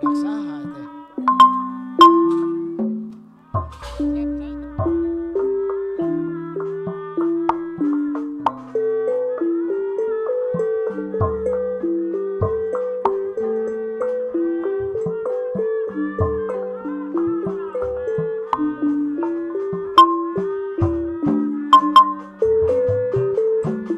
paksahan.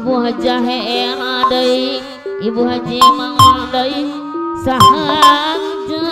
Ibu Hajah Eradai Ibu Haji Mangdai Sahajang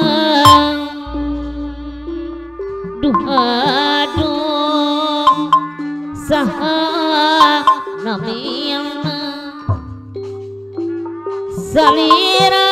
Duha Dung Saha Namiyana Salira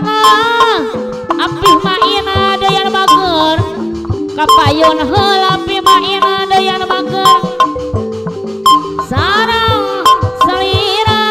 tengah api maina dayan bager kapayun heula api maina dayan bager sarang selira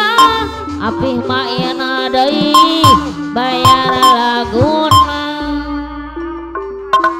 api maina deui bayar laguna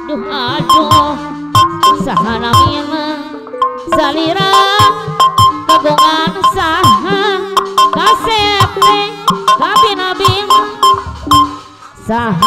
duh aduh sahana mina salira kagungan saha kasep teh kabina bina sahanjang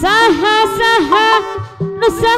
saha saha nusa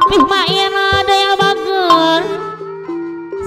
apih maena daya bager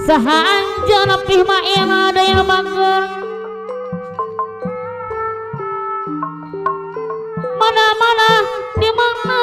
sahanjang apih maena daya bager mana mana di mana?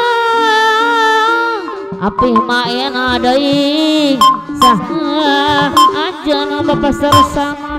Apih maena daya sah aja nama pasar sama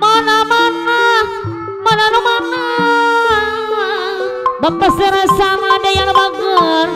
mana mana mana mana bapak serasa sama ada yang bager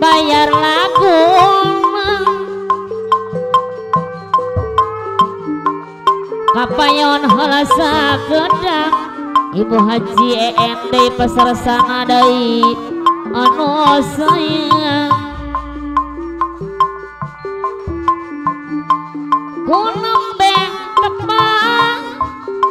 bayar lagu kapayon halasa kedang ibu haji END pasar sana dai ano sayang ku nembe tepang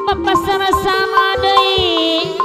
pepesar sama dei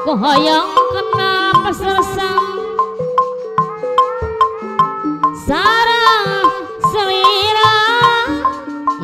ku hoyong kena pesar sam sarang selira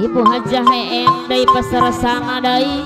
ibu hajah em dei pesar sama dei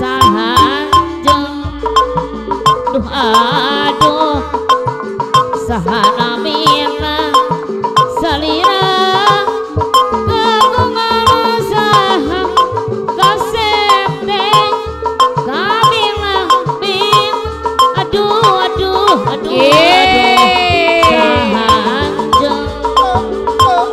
sahan aduh aduh saharami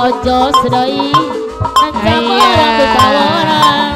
Ojo sedoi Nancam Iya. orang ditawaran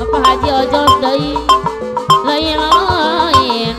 Bapak Haji Ojo sedoi Lain lain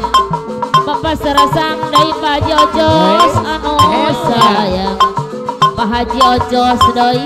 Bapak serasang dari Pak Haji Ojo anu sayang. Pak Haji Ojo sedoi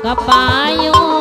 Kapayun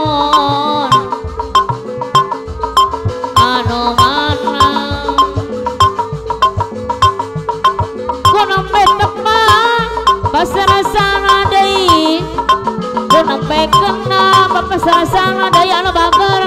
deui anu bager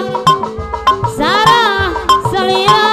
Sarah selira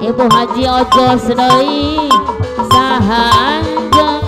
Ibu Haji Ojo sedoi sahanjeng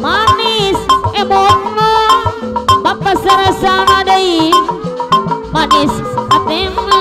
Manis emotna bapak sana deui Manis atina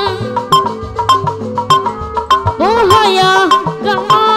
Buhaya kamu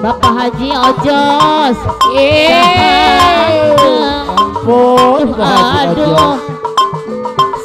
Bapak Haji Ojos Yeay. Ampun. Aduh.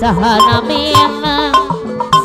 Sahana mina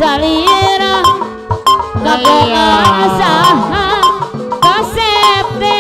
Salira Iya. saha Kasepte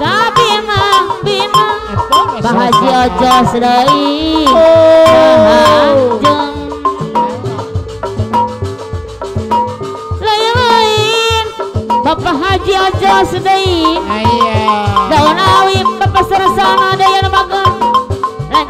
Kabina Bina Pak Haji Ojos Dai Sahanjeng Lain-lain. Bapak Haji Ojos Dai Iya. daun awit bapak serasana daya nemagan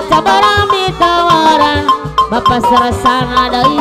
lanca barang ditawaran bapak serasana dai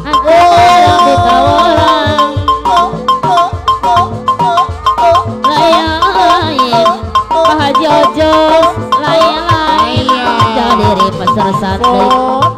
lanca barang ditawaran. Lain Pak Haji Ojo lain-lain Iya. jadi pasar sate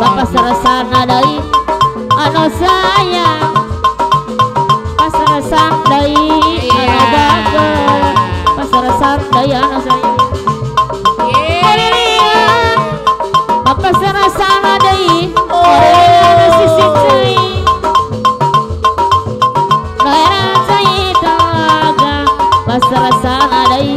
bapak serasana dai anu sayang pasar sandai anu bagus? Pasar sandai anu sayang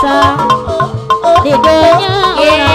pasar sang Didonya orang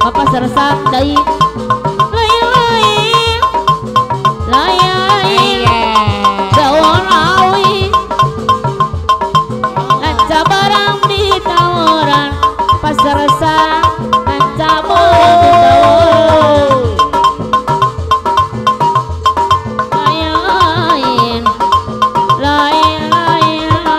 Bapak serasa dai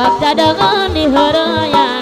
Bagja dengan diharayan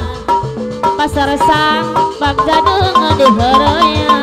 Pasar sang Bagja dengan diharayan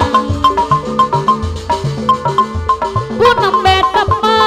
Gunung betapa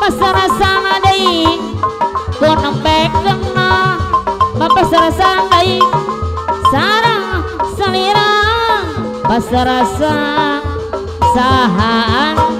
Pasar sang adai. Gunung bekena Bapak serasa dai Sarang selira Pasar sang Sahanjeng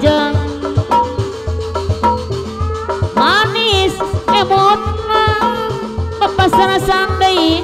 bapak serasa dai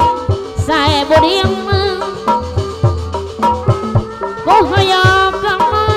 saya bodiang kohaya kamu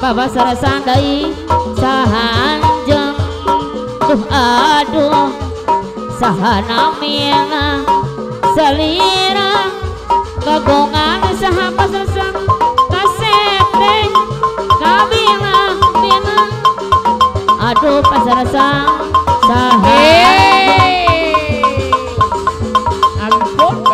bapak serasa dai sahanjeng duh aduh sahana mina selira. Kagungan sahabat bina aduh pasar sang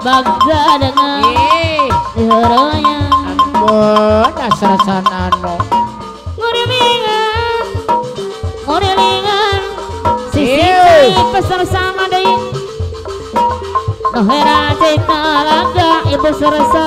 bagja dengan diharayan Ampun, asal sanano. Ngurilingan Ngurilingan Sisi pasar sama dai. Nohera cerita laga ibu serasa.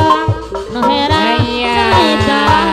Nohera Iya.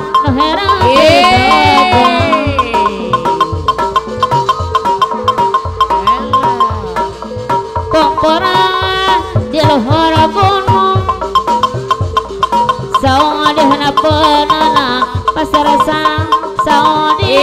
Saung di hana penana Pasar sang Saung di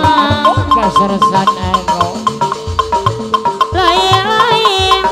penana Kasarasan ano. Lain lain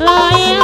Lain.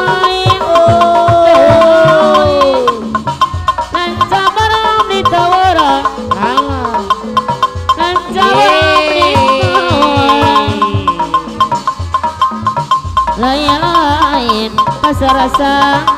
Lain di di Pasar Lain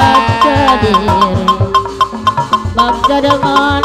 Baca diri Baca dengan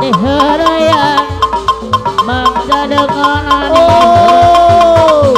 Diharayan Baca dengan Oh.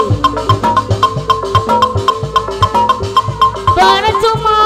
Percuma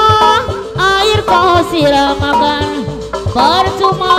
air kau siramakan Percuma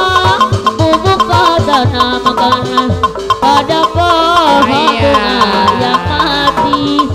bubuk kau tanamakan Pada pohon Ayah. bunga yang mati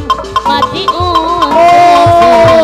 Mati untuk Hey,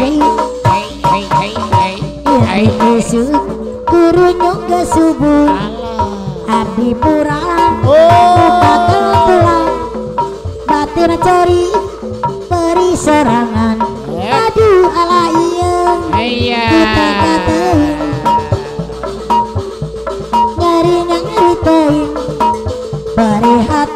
Ini isut Guru nyongga subuh. Abdi puraan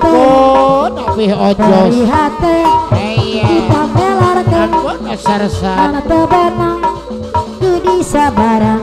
Oh, tapi Dari ojos. hati Kita melarkan Ampun kasarasan. Anak tebenang Kudi sabaran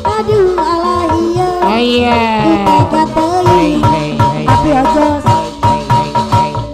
Aduh ala iya Iya. Kita katain Tapi ojos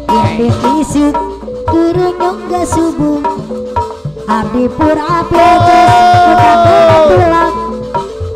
Yang ditisuk Guru nyongga subuh. Abdi pura api ojos Bukan tulang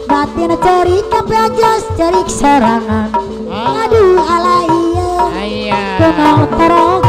Batin cari kape ojos Cari serangan Aduh ala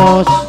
少し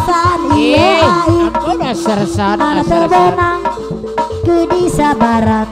sersan iya eh, eh. ampun sersan mana terbenang ke desa barat.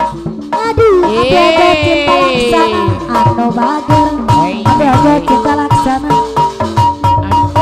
aduh ada aja cinta laksana. Anu bager ada aja cinta laksana.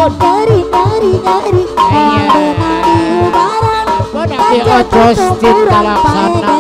Dari dari dari di ubaran tapi ojo cinta laksana.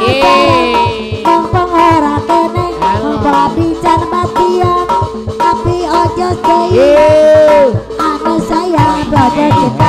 iya kene tapi ojo 乖乖的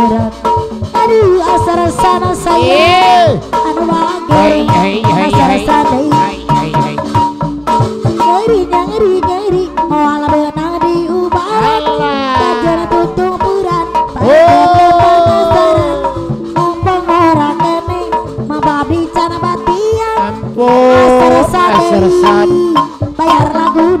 bu Asar sandi Bayar lagu,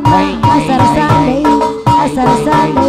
Asar sandi Asar sandi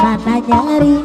Mana nyari?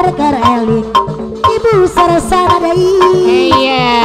Ar Karelin Ibu Seresan ada Iya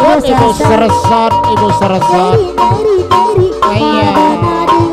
Ibu Seresan Ibu Seresan Dari dari dari. Iya.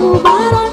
Ubaran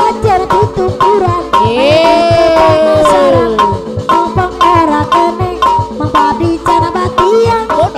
Ajar tutup kurang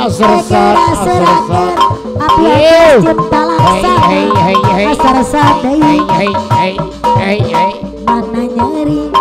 Seresat, seresat, api cinta laksa, seresat, hei, hei, hei, Hey hey mana nyeri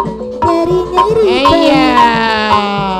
iya.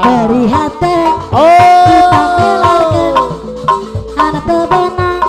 Dari hati oh. kita melarkan anak kebenang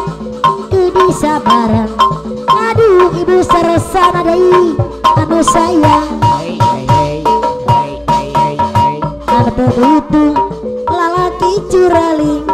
kudu sabaran aduh ibu seresana dai anu sayang. Anak terhitung lalaki curaling.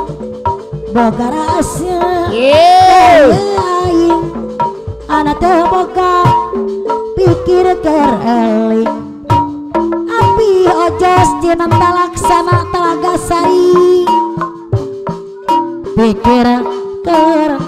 Boga rasnya yeah. anak teh pikir kereling Astina Talaksana Talaga Sari Pikir Kerang